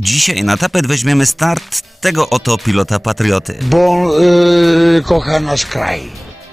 Dzisiaj na tapet weźmiemy start tego oto pilota patrioty. bo yy, kocha nasz kraj.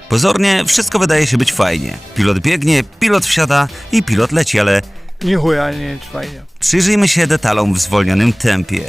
Pozornie wszystko wydaje się być fajnie. Pilot biegnie, pilot wsiada i pilot leci, ale Nichuja nie jest fajnie. przyjrzyjmy się detalom w zwolnionym tempie.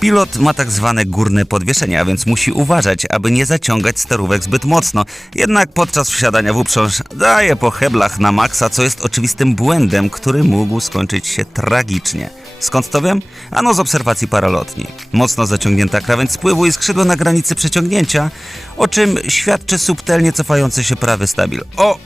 Pilot ma tak zwane górne podwieszenia, więc musi uważać, aby nie zaciągać sterówek zbyt mocno. Jednak podczas wsiadania w uprząż daje po heblach na maksa, co jest oczywistym błędem, który mógł skończyć się tragicznie. Skąd to wiem? Ano z obserwacji paralotni. Mocno zaciągnięta krawędź spływu i skrzydło na granicy przeciągnięcia, o czym świadczy subtelnie cofający się prawy stabil. O!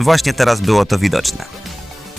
Właśnie teraz było to widoczne.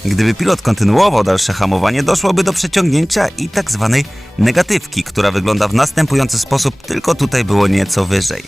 Gdyby pilot kontynuował dalsze hamowanie, doszłoby do przeciągnięcia i tak zwanej negatywki, która wygląda w następujący sposób, tylko tutaj było nieco wyżej.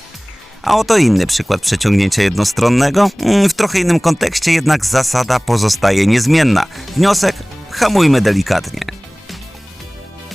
A oto inny przykład przeciągnięcia jednostronnego. Mm, W trochę innym kontekście jednak zasada pozostaje niezmienna. Wniosek? Hamujmy delikatnie.